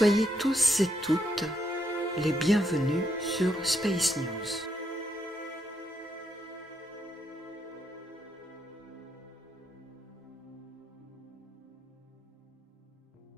Soyez tous et toutes les bienvenus sur Space News.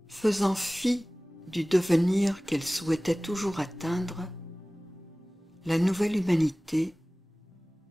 Faisant fi du devenir qu'elle souhaitait toujours atteindre, la nouvelle humanité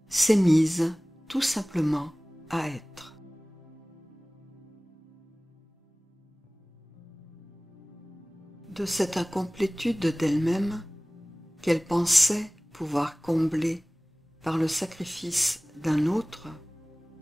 s'est mise tout simplement à être. De cette incomplétude d'elle-même qu'elle pensait pouvoir combler par le sacrifice d'un autre,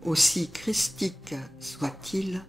aussi christique soit-il,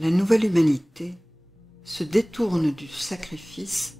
la nouvelle humanité se détourne du sacrifice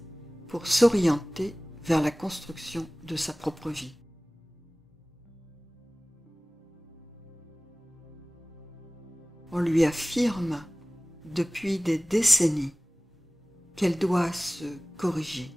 pour s'orienter vers la construction de sa propre vie. On lui affirme depuis des décennies qu'elle doit se corriger,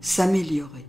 s'améliorer,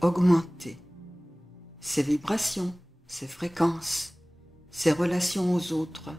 augmenter ses vibrations, ses fréquences, ses relations aux autres,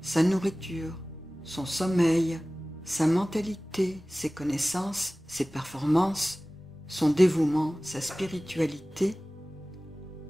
sa nourriture, son sommeil, sa mentalité, ses connaissances, ses performances, son dévouement, sa spiritualité,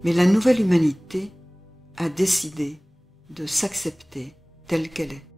mais la nouvelle humanité a décidé de s'accepter telle qu'elle est.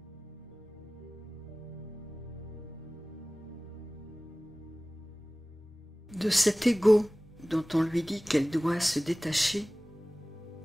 De cet ego dont on lui dit qu'elle doit se détacher,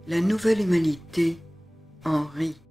la nouvelle humanité en rit.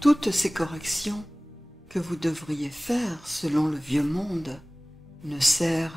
Toutes ces corrections que vous devriez faire selon le vieux monde ne sert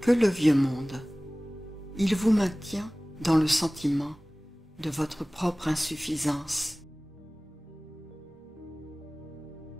que le vieux monde. Il vous maintient dans le sentiment de votre propre insuffisance.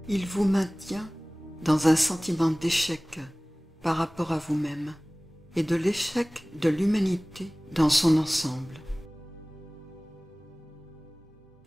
Il vous maintient dans un sentiment d'échec par rapport à vous-même et de l'échec de l'humanité dans son ensemble.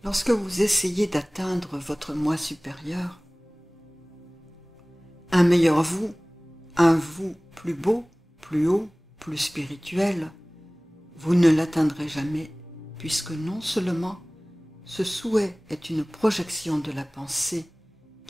Lorsque vous essayez d'atteindre votre moi supérieur, un meilleur vous, un vous plus beau, plus haut, plus spirituel, vous ne l'atteindrez jamais, puisque non seulement ce souhait est une projection de la pensée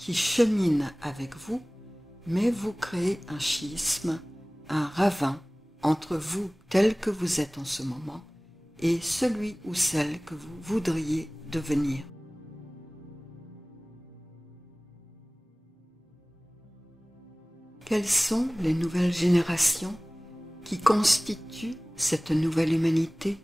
qui chemine avec vous, mais vous créez un schisme, un ravin entre vous tel que vous êtes en ce moment et celui ou celle que vous voudriez devenir. Quelles sont les nouvelles générations qui constituent cette nouvelle humanité?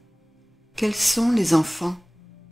Quels sont les enfants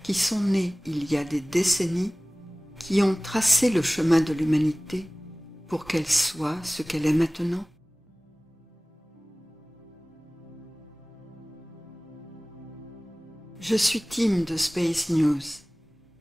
qui sont nés il y a des décennies, qui ont tracé le chemin de l'humanité pour qu'elle soit ce qu'elle est maintenant Je suis Tim de Space News.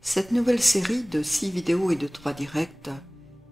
Cette nouvelle série de six vidéos et de trois directs,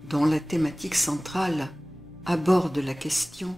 dont la thématique centrale aborde la question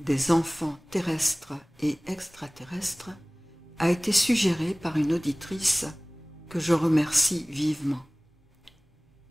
des enfants terrestres et extraterrestres, a été suggérée par une auditrice que je remercie vivement.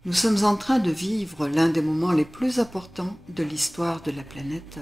Nous sommes en train de vivre l'un des moments les plus importants de l'histoire de la planète,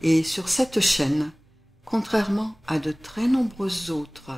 et sur cette chaîne, contrairement à de très nombreuses autres,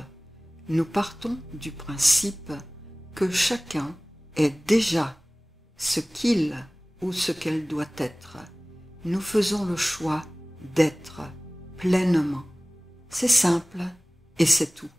nous partons du principe que chacun est déjà ce qu'il ou ce qu'elle doit être. Nous faisons le choix d'être pleinement. C'est simple et c'est tout.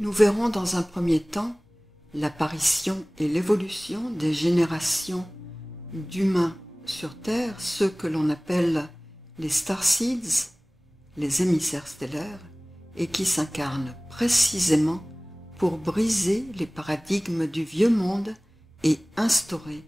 Nous verrons dans un premier temps l'apparition et l'évolution des générations d'humains sur Terre, ceux que l'on appelle les starseeds, les émissaires stellaires, et qui s'incarnent précisément pour briser les paradigmes du vieux monde et instaurer,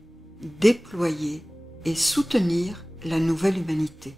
déployer et soutenir la nouvelle humanité.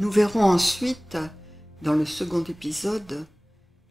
Nous verrons ensuite, dans le second épisode,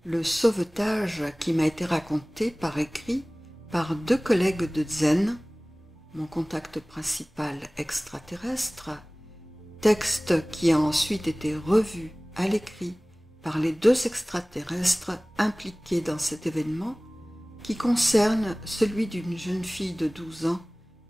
le sauvetage qui m'a été raconté par écrit par deux collègues de Zen mon contact principal extraterrestre, texte qui a ensuite été revu à l'écrit par les deux extraterrestres impliqués dans cet événement, qui concerne celui d'une jeune fille de 12 ans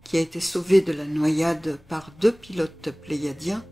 qui a été sauvée de la noyade par deux pilotes pléiadiens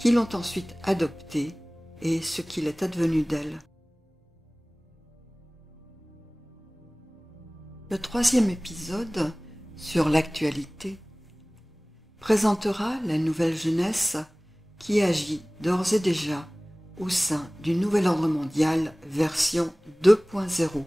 qui l'ont ensuite adoptée et ce qu'il est advenu d'elle. Le troisième épisode, sur l'actualité, présentera la nouvelle jeunesse qui agit d'ores et déjà au sein du nouvel ordre mondial version 2.0.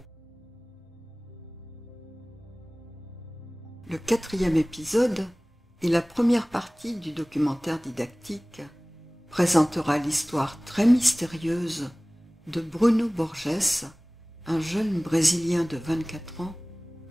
Le quatrième épisode et la première partie du documentaire didactique présentera l'histoire très mystérieuse de Bruno Borges, un jeune Brésilien de 24 ans,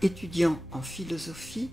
étudiant en philosophie,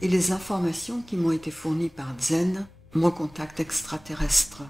et les informations qui m'ont été fournies par Zen, mon contact extraterrestre.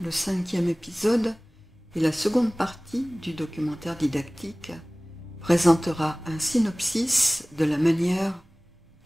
Le cinquième épisode et la seconde partie du documentaire didactique présentera un synopsis de la manière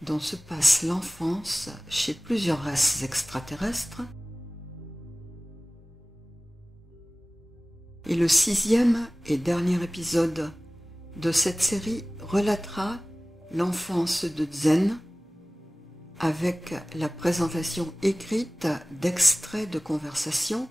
dont se passe l'enfance chez plusieurs races extraterrestres. Et le sixième et dernier épisode de cette série relatera l'enfance de Zen avec la présentation écrite d'extraits de conversations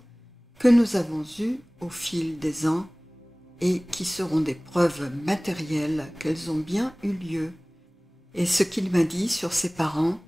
que nous avons eus au fil des ans et qui seront des preuves matérielles qu'elles ont bien eu lieu et ce qu'il m'a dit sur ses parents,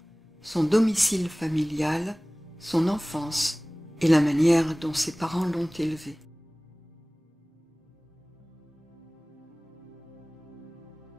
son domicile familial, son enfance et la manière dont ses parents l'ont élevé.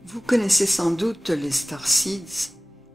Vous connaissez sans doute les star seeds,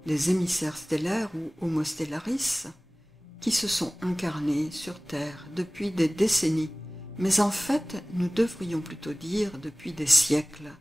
les émissaires stellaires ou Homo stellaris, qui se sont incarnés sur Terre depuis des décennies, mais en fait nous devrions plutôt dire depuis des siècles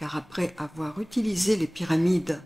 car après avoir utilisé les pyramides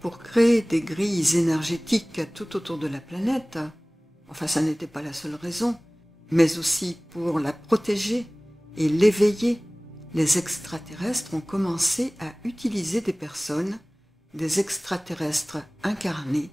pour créer des grilles énergétiques tout autour de la planète, enfin ça n'était pas la seule raison, mais aussi pour la protéger et l'éveiller, les extraterrestres ont commencé à utiliser des personnes, des extraterrestres incarnés,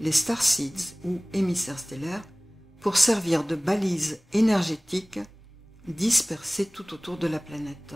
les starseeds ou émissaires stellaires, pour servir de balises énergétiques dispersées tout autour de la planète.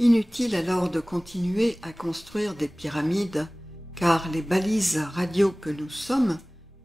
Inutile alors de continuer à construire des pyramides, car les balises radio que nous sommes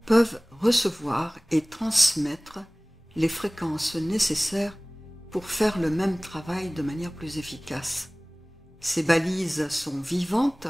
peuvent recevoir et transmettre les fréquences nécessaires pour faire le même travail de manière plus efficace. Ces balises sont vivantes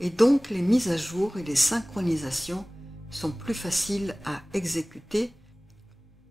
et donc les mises à jour et les synchronisations sont plus faciles à exécuter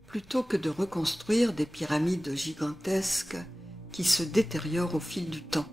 plutôt que de reconstruire des pyramides gigantesques qui se détériore au fil du temps.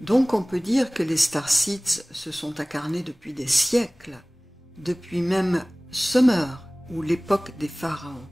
Donc on peut dire que les Starseeds se sont incarnés depuis des siècles, depuis même Summer ou l'époque des pharaons.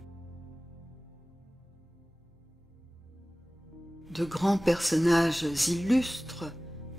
De grands personnages illustres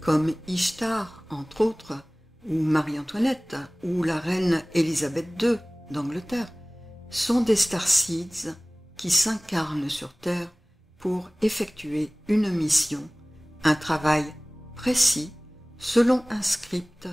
comme Ishtar, entre autres, ou Marie-Antoinette, ou la reine Élisabeth II d'Angleterre, sont des Starseeds qui s'incarnent sur Terre pour effectuer une mission, un travail précis selon un script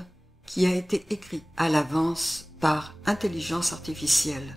qui a été écrit à l'avance par intelligence artificielle.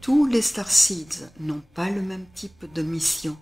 Tous les Starseeds n'ont pas le même type de mission.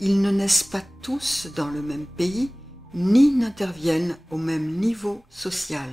Ils ne naissent pas tous dans le même pays, ni n'interviennent au même niveau social.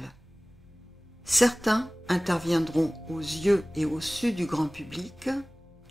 Certains interviendront aux yeux et au su du grand public,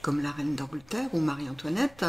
comme la reine d'Angleterre ou Marie-Antoinette,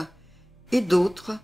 et d'autres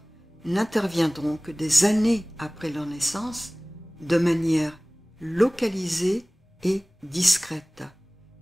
n'interviendront que des années après leur naissance de manière localisée et discrète,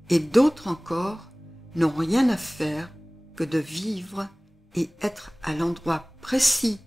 et d'autres encore n'ont rien à faire que de vivre et être à l'endroit précis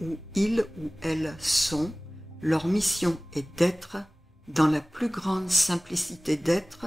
où ils ou elles sont, leur mission est d'être dans la plus grande simplicité d'être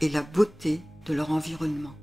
et la beauté de leur environnement.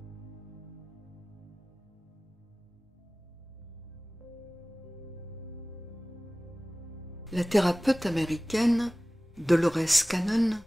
La thérapeute américaine Dolores Cannon,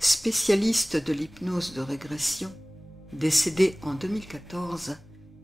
spécialiste de l'hypnose de régression, décédée en 2014,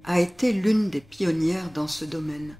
a été l'une des pionnières dans ce domaine.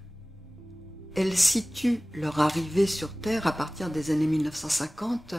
Elle situe leur arrivée sur Terre à partir des années 1950,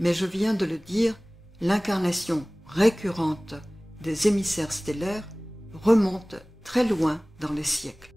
mais je viens de le dire, l'incarnation récurrente des émissaires stellaires remonte très loin dans les siècles.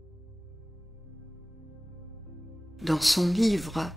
Dans son livre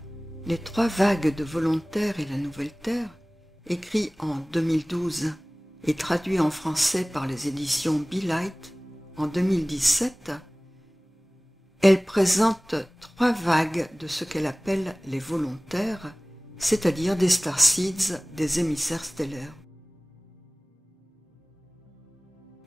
Les trois vagues de volontaires et la nouvelle Terre, écrit en 2012 et traduit en français par les éditions Be Light en 2017, elle présente trois vagues de ce qu'elle appelle les volontaires, c'est-à-dire des starseeds, des émissaires stellaires.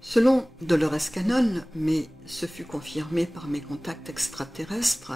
Selon Dolores Cannon, mais ce fut confirmé par mes contacts extraterrestres,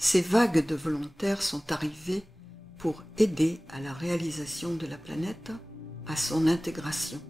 ces vagues de volontaires sont arrivées pour aider à la réalisation de la planète, à son intégration.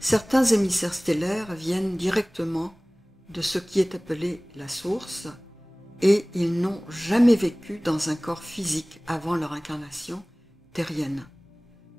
Certains émissaires stellaires viennent directement de ce qui est appelé la source et ils n'ont jamais vécu dans un corps physique avant leur incarnation terrienne.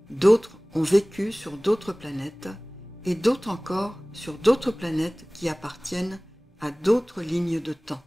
D'autres ont vécu sur d'autres planètes et d'autres encore sur d'autres planètes qui appartiennent à d'autres lignes de temps.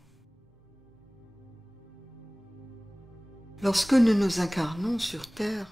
Lorsque nous nous incarnons sur Terre,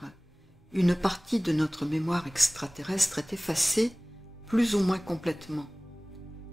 une partie de notre mémoire extraterrestre est effacée plus ou moins complètement.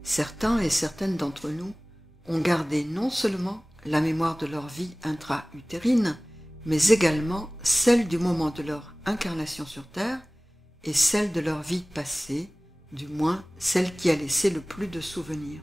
Certains et certaines d'entre nous ont gardé non seulement la mémoire de leur vie intra-utérine, mais également celle du moment de leur incarnation sur Terre et celle de leur vie passée, du moins celle qui a laissé le plus de souvenirs.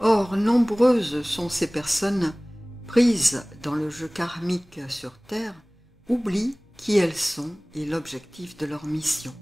Or, nombreuses sont ces personnes prises dans le jeu karmique sur Terre, oublient qui elles sont et l'objectif de leur mission.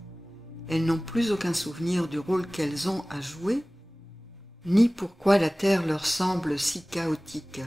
Elles n'ont plus aucun souvenir du rôle qu'elles ont à jouer, ni pourquoi la Terre leur semble si chaotique.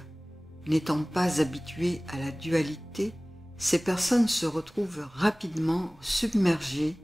N'étant pas habituées à la dualité, ces personnes se retrouvent rapidement submergées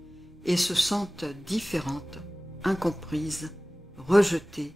et se sentent différentes, incomprises, rejetées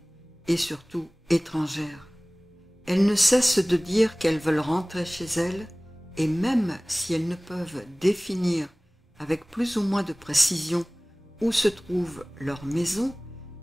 et surtout étrangères. Elles ne cessent de dire qu'elles veulent rentrer chez elles et même si elles ne peuvent définir avec plus ou moins de précision où se trouve leur maison,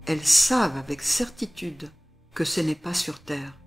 elles savent avec certitude que ce n'est pas sur Terre.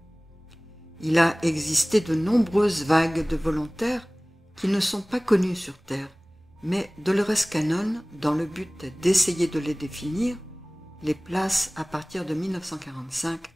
Il a existé de nombreuses vagues de volontaires qui ne sont pas connues sur Terre, mais Dolores Cannon, dans le but d'essayer de les définir, les place à partir de 1945,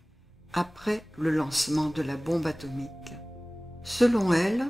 après le lancement de la bombe atomique. Selon elle,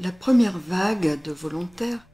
la première vague de volontaires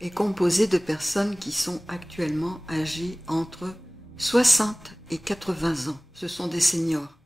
est composée de personnes qui sont actuellement âgées entre 60 et 80 ans. Ce sont des seniors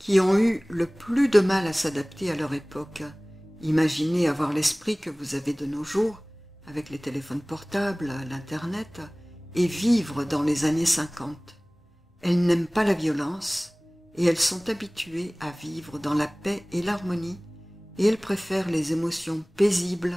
qui ont eu le plus de mal à s'adapter à leur époque. Imaginez avoir l'esprit que vous avez de nos jours, avec les téléphones portables, l'Internet, et vivre dans les années 50. Elles n'aiment pas la violence et elles sont habituées à vivre dans la paix et l'harmonie et elles préfèrent les émotions paisibles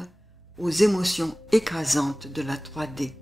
aux émotions écrasantes de la 3D.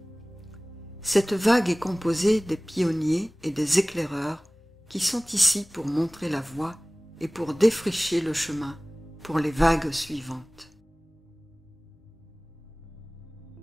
Cette vague est composée des pionniers et des éclaireurs qui sont ici pour montrer la voie et pour défricher le chemin pour les vagues suivantes.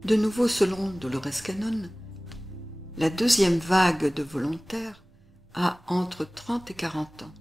De nouveau selon Dolores Cannon, la deuxième vague de volontaires a entre 30 et 40 ans.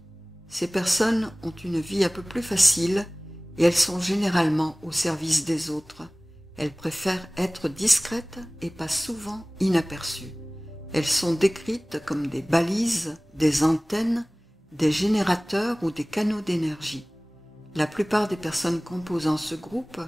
Ces personnes ont une vie un peu plus facile et elles sont généralement au service des autres. Elles préfèrent être discrètes et passent souvent inaperçues. Elles sont décrites comme des balises, des antennes, des générateurs ou des canaux d'énergie. La plupart des personnes composant ce groupe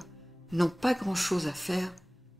n'ont pas grand-chose à faire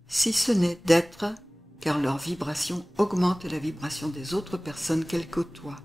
si ce n'est d'être car leur vibration augmente la vibration des autres personnes qu'elles côtoient.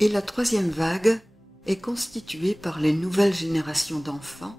Et la troisième vague est constituée par les nouvelles générations d'enfants.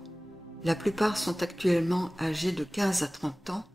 La plupart sont actuellement âgés de 15 à 30 ans.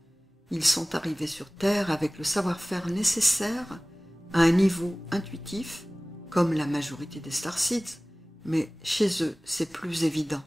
Ils sont arrivés sur Terre avec le savoir-faire nécessaire à un niveau intuitif, comme la majorité des Starseeds, mais chez eux c'est plus évident.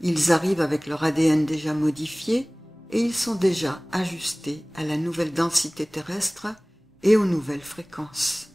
Ils arrivent avec leur ADN déjà modifié, et ils sont déjà ajustés à la nouvelle densité terrestre et aux nouvelles fréquences.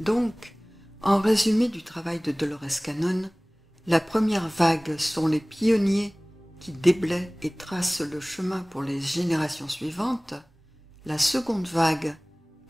Donc, en résumé du travail de Dolores Cannon, la première vague sont les pionniers qui déblaient et tracent le chemin pour les générations suivantes. La seconde vague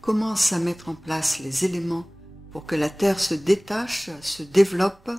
commence à mettre en place les éléments pour que la Terre se détache, se développe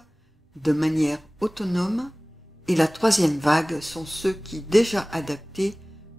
de manière autonome et la troisième vague sont ceux qui, déjà adaptés,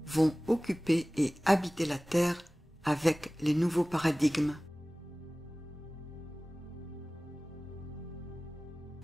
vont occuper et habiter la Terre avec les nouveaux paradigmes.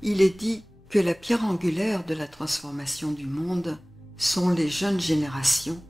Il est dit que la pierre angulaire de la transformation du monde sont les jeunes générations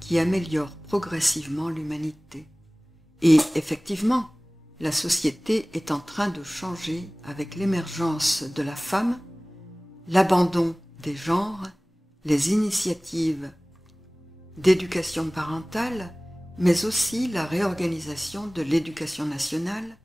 qui améliorent progressivement l'humanité. Et effectivement, la société est en train de changer avec l'émergence de la femme, l'abandon des genres, les initiatives d'éducation parentale, mais aussi la réorganisation de l'éducation nationale,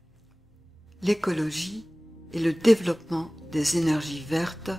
l'écologie et le développement des énergies vertes,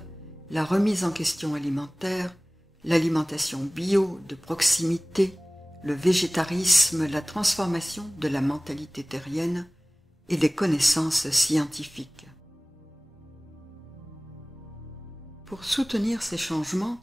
la remise en question alimentaire, l'alimentation bio de proximité, le végétarisme, la transformation de la mentalité terrienne et des connaissances scientifiques. Pour soutenir ces changements,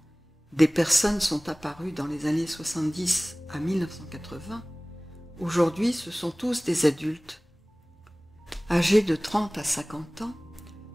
des personnes sont apparues dans les années 70 à 1980. Aujourd'hui, ce sont tous des adultes. Âgés de 30 à 50 ans,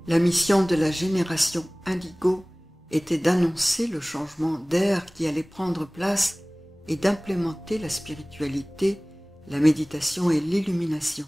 la mission de la génération Indigo était d'annoncer le changement d'air qui allait prendre place et d'implémenter la spiritualité, la méditation et l'illumination.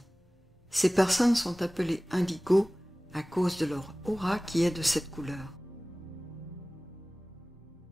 Ces personnes sont appelées Indigo à cause de leur aura qui est de cette couleur.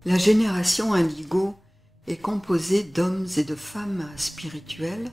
La génération Indigo est composée d'hommes et de femmes spirituels,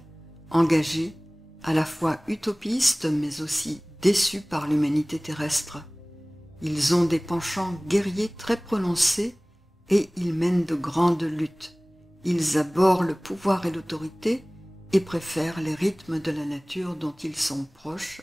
engagés, à la fois utopistes mais aussi déçus par l'humanité terrestre. Ils ont des penchants guerriers très prononcés et ils mènent de grandes luttes. Ils abhorrent le pouvoir et l'autorité et préfèrent les rythmes de la nature dont ils sont proches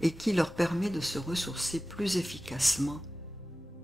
et qui leur permet de se ressourcer plus efficacement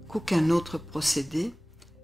qu'aucun autre procédé,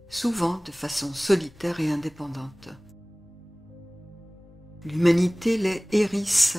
souvent de façon solitaire et indépendante. L'humanité les hérisse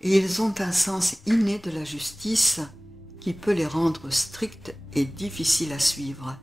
et ils ont un sens inné de la justice qui peut les rendre stricts et difficiles à suivre.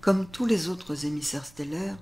Comme tous les autres émissaires stellaires,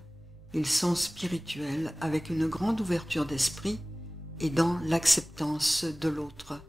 ils sont spirituels avec une grande ouverture d'esprit et dans l'acceptance de l'autre,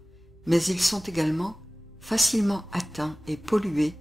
mais ils sont également facilement atteints et pollués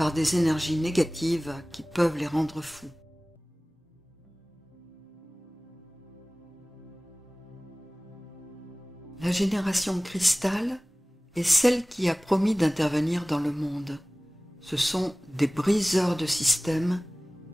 par des énergies négatives qui peuvent les rendre fous. La génération cristal est celle qui a promis d'intervenir dans le monde. Ce sont des briseurs de systèmes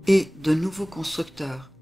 et de nouveaux constructeurs.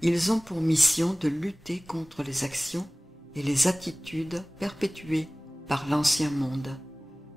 Ils ont pour mission de lutter contre les actions et les attitudes perpétuées par l'ancien monde.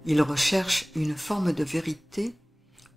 Ils recherchent une forme de vérité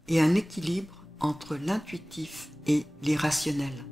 et un équilibre entre l'intuitif et l'irrationnel.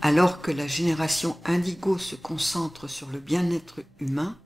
Alors que la génération indigo se concentre sur le bien-être humain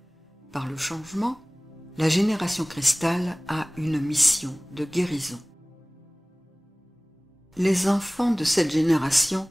par le changement, la génération cristal a une mission de guérison. Les enfants de cette génération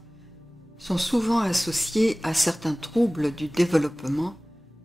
sont souvent associés à certains troubles du développement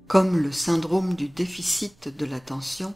comme le syndrome du déficit de l'attention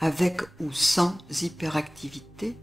avec ou sans hyperactivité,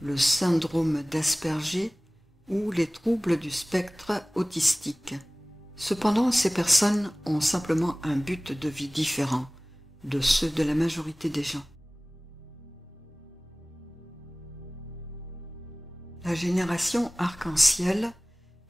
le syndrome d'Asperger ou les troubles du spectre autistique. Cependant, ces personnes ont simplement un but de vie différent de ceux de la majorité des gens. La génération arc-en-ciel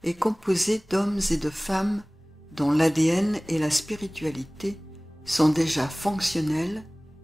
est composée d'hommes et de femmes dont l'ADN et la spiritualité sont déjà fonctionnels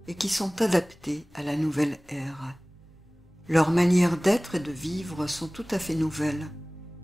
et qui sont adaptés à la nouvelle ère. Leurs manières d'être et de vivre sont tout à fait nouvelles.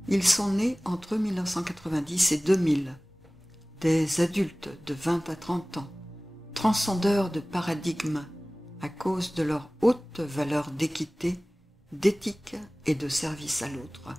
Ils sont nés entre 1990 et 2000, des adultes de 20 à 30 ans, transcendeurs de paradigmes à cause de leur haute valeur d'équité, d'éthique et de service à l'autre.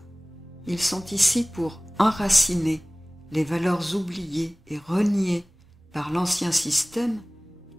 Ils sont ici pour enraciner les valeurs oubliées et reniées par l'ancien système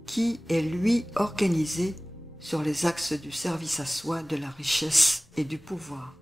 qui est lui organisé sur les axes du service à soi, de la richesse et du pouvoir.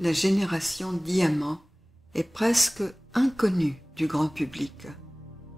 La génération diamant est presque inconnue du grand public.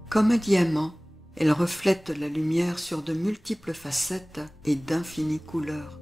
Comme un diamant, elle reflète la lumière sur de multiples facettes et d'infinies couleurs.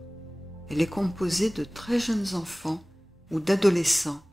Elle est composée de très jeunes enfants ou d'adolescents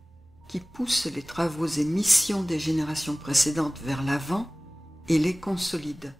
qui poussent les travaux et missions des générations précédentes vers l'avant et les consolident.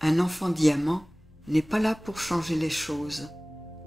Un enfant diamant n'est pas là pour changer les choses.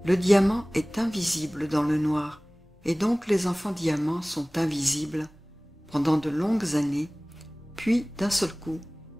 Le diamant est invisible dans le noir, et donc les enfants diamants sont invisibles pendant de longues années, puis d'un seul coup,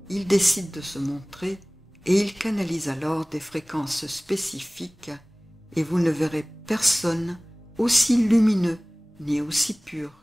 ils décident de se montrer et ils canalisent alors des fréquences spécifiques et vous ne verrez personne aussi lumineux ni aussi pur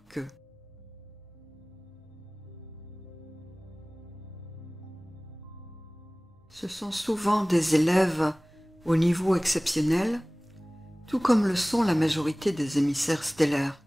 Ce sont souvent des élèves au niveau exceptionnel, tout comme le sont la majorité des émissaires stellaires.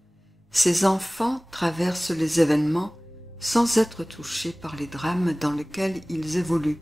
Ces enfants traversent les événements sans être touchés par les drames dans lesquels ils évoluent.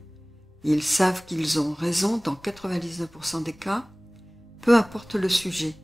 Ils savent qu'ils ont raison dans 99% des cas, peu importe le sujet.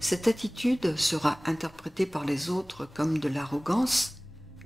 Cette attitude sera interprétée par les autres comme de l'arrogance,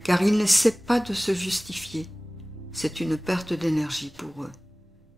car ils n'essaient pas de se justifier. C'est une perte d'énergie pour eux.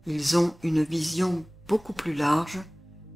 Ils ont une vision beaucoup plus large,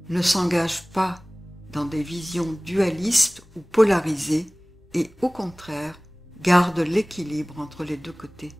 ne s'engagent pas dans des visions dualistes ou polarisées et au contraire gardent l'équilibre entre les deux côtés.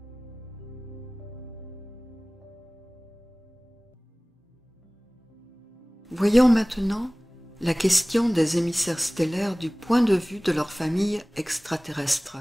Voyons maintenant la question des émissaires stellaires du point de vue de leur famille extraterrestre.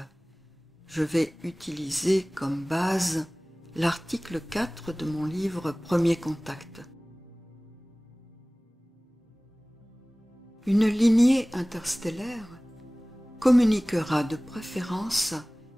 Je vais utiliser comme base l'article 4 de mon livre Premier contact. Une lignée interstellaire communiquera de préférence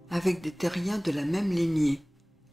avec des terriens de la même lignée,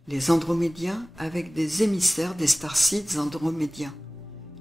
les andromédiens avec des émissaires des starcides andromédiens.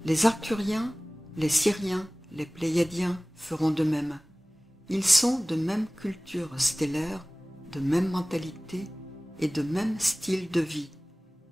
Les arcturiens, les syriens, les pléiadiens feront de même. Ils sont de même culture stellaire, de même mentalité et de même style de vie,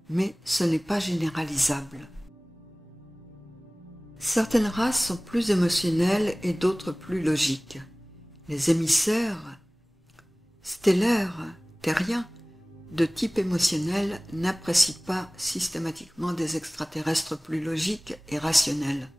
mais ce n'est pas généralisable. Certaines races sont plus émotionnelles et d'autres plus logiques. Les émissaires stellaires, terriens, de type émotionnel n'apprécient pas systématiquement des extraterrestres plus logiques et rationnels.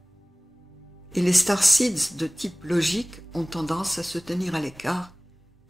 Et les starseeds de type logique ont tendance à se tenir à l'écart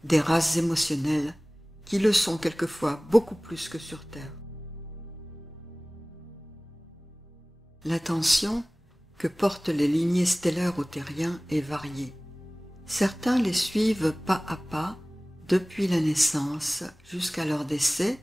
des races émotionnelles qui le sont quelquefois beaucoup plus que sur Terre. L'attention que portent les lignées stellaires aux terriens est variée. Certains les suivent pas à pas depuis la naissance jusqu'à leur décès,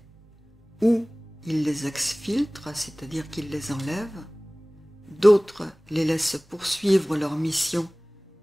ou ils les exfiltrent, c'est-à-dire qu'ils les enlèvent, d'autres les laissent poursuivre leur mission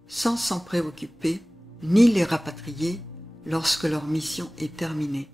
sans s'en préoccuper, ni les rapatrier lorsque leur mission est terminée.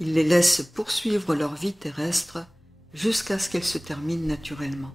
Ils les laissent poursuivre leur vie terrestre jusqu'à ce qu'elle se termine naturellement.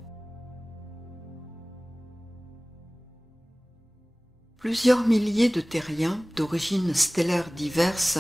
Plusieurs milliers de terriens d'origines stellaires diverses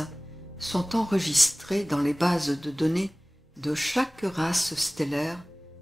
sont enregistrés dans les bases de données de chaque race stellaire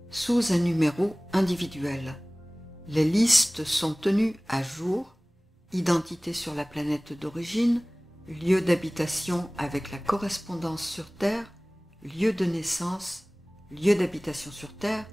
sous un numéro individuel. Les listes sont tenues à jour, identité sur la planète d'origine, lieu d'habitation avec la correspondance sur Terre, lieu de naissance, lieu d'habitation sur Terre,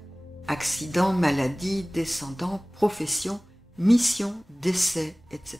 accident, maladie, descendant, profession, mission, décès, etc.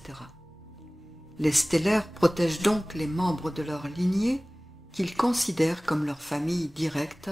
Les stellaires protègent donc les membres de leur lignée qu'ils considèrent comme leur famille directe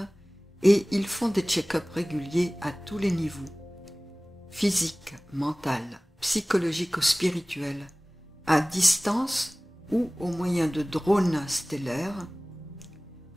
et ils font des check-ups réguliers à tous les niveaux physique, mental, psychologique ou spirituel, à distance ou au moyen de drones stellaires,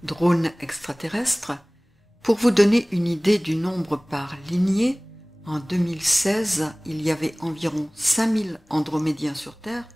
drones extraterrestres, pour vous donner une idée du nombre par lignée en 2016, il y avait environ 5000 andromédiens sur Terre,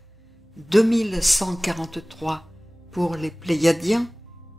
2143 pour les Pléiadiens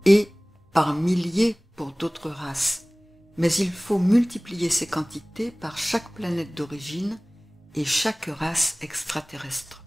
et par milliers pour d'autres races. Mais il faut multiplier ces quantités par chaque planète d'origine et chaque race extraterrestre.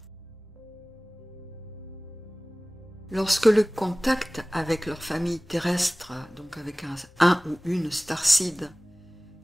Lorsque le contact avec leur famille terrestre, donc avec un, ou une starcide,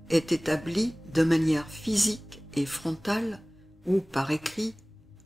est établi de manière physique et frontale ou par écrit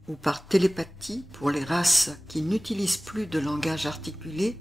ou par télépathie pour les races qui n'utilisent plus de langage articulé,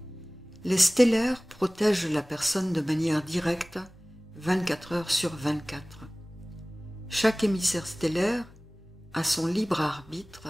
les stellaires protègent la personne de manière directe 24 heures sur 24. Chaque émissaire stellaire a son libre arbitre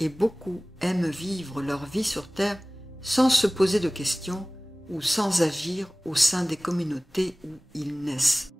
et beaucoup aiment vivre leur vie sur Terre sans se poser de questions ou sans agir au sein des communautés où ils naissent.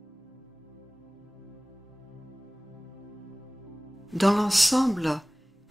Dans l'ensemble,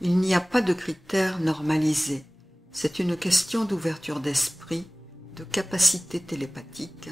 il n'y a pas de critères normalisés. C'est une question d'ouverture d'esprit, de capacité télépathique,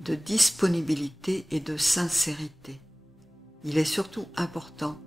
de disponibilité et de sincérité. Il est surtout important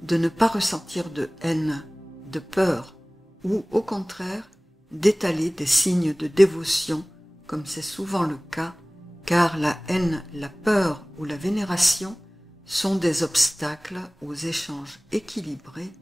de ne pas ressentir de haine, de peur, ou au contraire d'étaler des signes de dévotion, comme c'est souvent le cas, car la haine, la peur ou la vénération sont des obstacles aux échanges équilibrés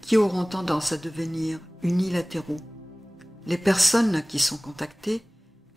qui auront tendance à devenir unilatéraux. Les personnes qui sont contactées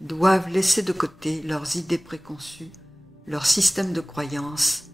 doivent laisser de côté leurs idées préconçues, leur système de croyances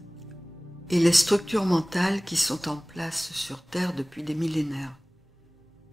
et les structures mentales qui sont en place sur Terre depuis des millénaires.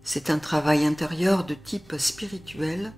C'est un travail intérieur de type spirituel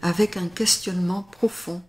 avec un questionnement profond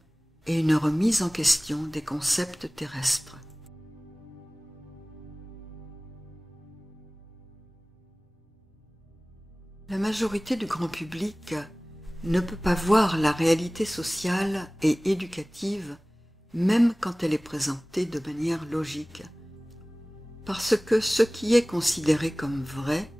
et une remise en question des concepts terrestres. La majorité du grand public ne peut pas voir la réalité sociale et éducative même quand elle est présentée de manière logique. Parce que ce qui est considéré comme vrai,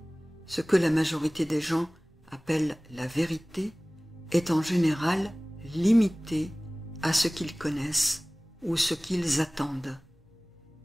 ce que la majorité des gens appellent la vérité, est en général limité à ce qu'ils connaissent ou ce qu'ils attendent.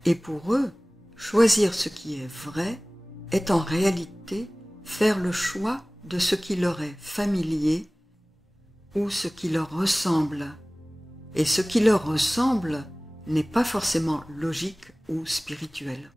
Et pour eux, choisir ce qui est vrai est en réalité faire le choix de ce qui leur est familier ou ce qui leur ressemble. Et ce qui leur ressemble n'est pas forcément logique ou spirituel.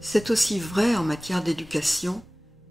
C'est aussi vrai en matière d'éducation,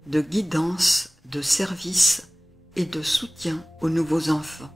de guidance, de service et de soutien aux nouveaux enfants.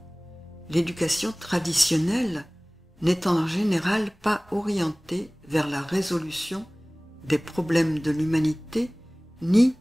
L'éducation traditionnelle n'est en général pas orientée vers la résolution des problèmes de l'humanité, ni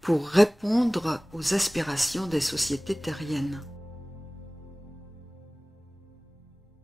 pour répondre aux aspirations des sociétés terriennes.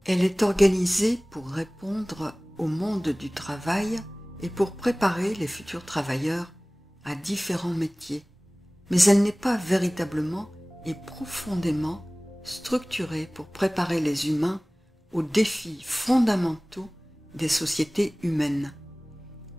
Elle est organisée pour répondre au monde du travail et pour préparer les futurs travailleurs à différents métiers, mais elle n'est pas véritablement et profondément structurée pour préparer les humains aux défis fondamentaux des sociétés humaines.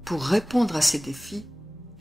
Pour répondre à ces défis,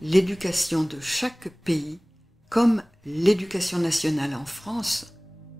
l'éducation de chaque pays, comme l'éducation nationale en France,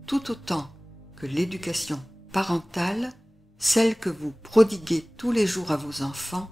tout autant que l'éducation parentale, celle que vous prodiguez tous les jours à vos enfants,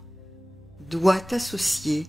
doit associer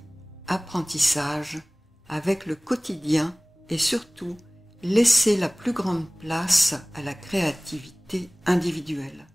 apprentissage avec le quotidien et surtout laisser la plus grande place à la créativité individuelle.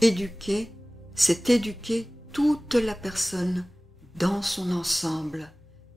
Éduquer c'est éduquer toute la personne dans son ensemble,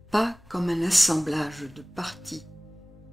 pas comme un assemblage de parties,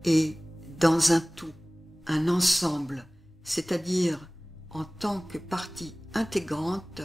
et dans un tout, un ensemble, c'est-à-dire en tant que partie intégrante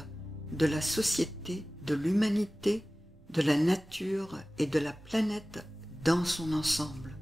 de la société, de l'humanité, de la nature et de la planète dans son ensemble.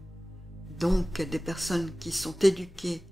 Donc des personnes qui sont éduquées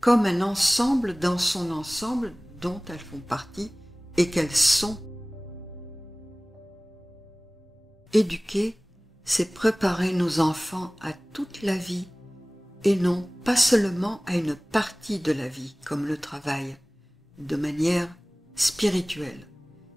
comme un ensemble dans son ensemble dont elles font partie et qu'elles sont. Éduquer, c'est préparer nos enfants à toute la vie et non pas seulement à une partie de la vie comme le travail, de manière spirituelle.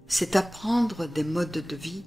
C'est apprendre des modes de vie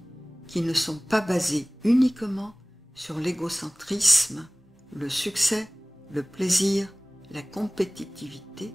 qui ne sont pas basés uniquement sur l'égocentrisme, le succès, le plaisir, la compétitivité,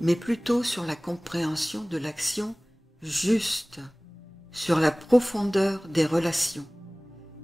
mais plutôt sur la compréhension de l'action juste sur la profondeur des relations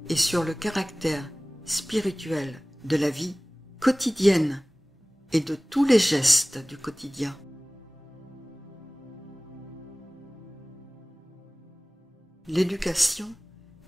et sur le caractère spirituel de la vie et de tous les gestes du quotidien. L'éducation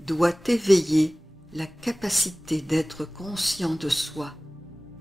doit éveiller la capacité d'être conscient de soi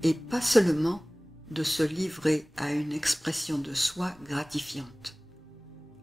et pas seulement de se livrer à une expression de soi gratifiante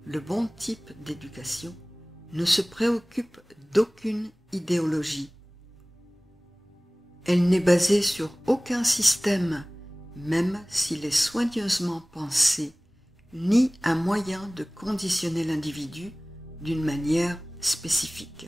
le bon type d'éducation ne se préoccupe d'aucune idéologie. Elle n'est basée sur aucun système, même s'il est soigneusement pensé, ni un moyen de conditionner l'individu d'une manière spécifique.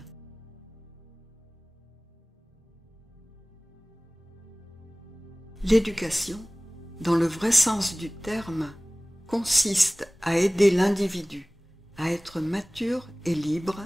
L'éducation, dans le vrai sens du terme, consiste à aider l'individu à être mature et libre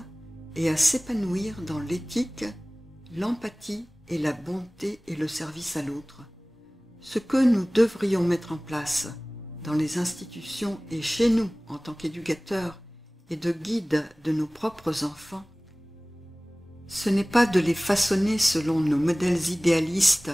et à s'épanouir dans l'éthique, l'empathie et la bonté et le service à l'autre. Ce que nous devrions mettre en place dans les institutions et chez nous en tant qu'éducateurs et de guides de nos propres enfants, ce n'est pas de les façonner selon nos modèles idéalistes,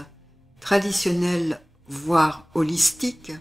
traditionnels, voire holistiques,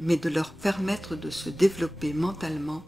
mais de leur permettre de se développer mentalement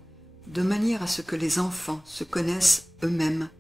de manière à ce que les enfants se connaissent eux-mêmes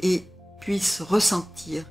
et puissent ressentir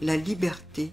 la liberté,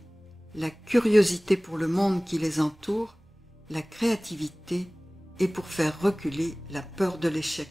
la curiosité pour le monde qui les entoure, la créativité et pour faire reculer la peur de l'échec.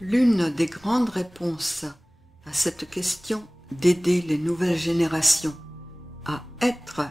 L'une des grandes réponses à cette question d'aider les nouvelles générations à être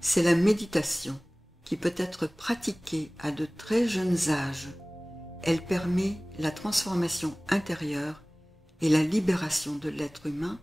c'est la méditation qui peut être pratiquée à de très jeunes âges. Elle permet la transformation intérieure et la libération de l'être humain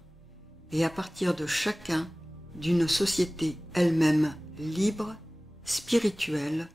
et à partir de chacun d'une société elle-même libre, spirituelle,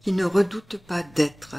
qui ne redoute pas d'être.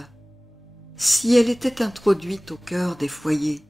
Si elle était introduite au cœur des foyers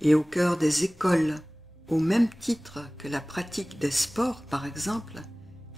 et au cœur des écoles, au même titre que la pratique des sports par exemple,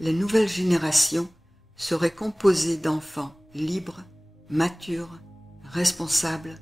les nouvelles générations seraient composées d'enfants libres, matures, responsables,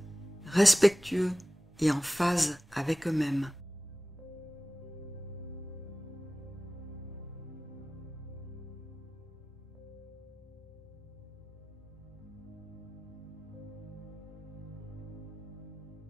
respectueux et en phase avec eux-mêmes.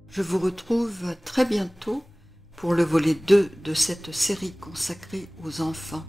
Je vous retrouve très bientôt pour le volet 2 de cette série consacrée aux enfants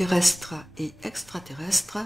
terrestre et extraterrestre,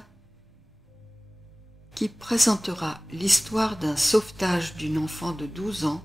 qui présentera l'histoire d'un sauvetage d'une enfant de 12 ans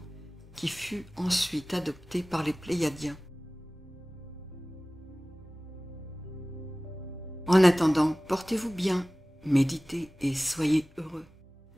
qui fut ensuite adoptée par les Pléiadiens. En attendant, portez-vous bien, méditez et soyez heureux.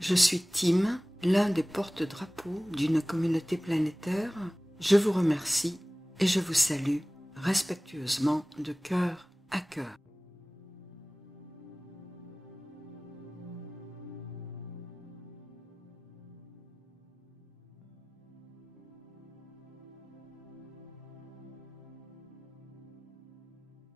Je suis Tim, l'un des porte-drapeaux d'une communauté planétaire. Je vous remercie et je vous salue respectueusement de cœur à cœur.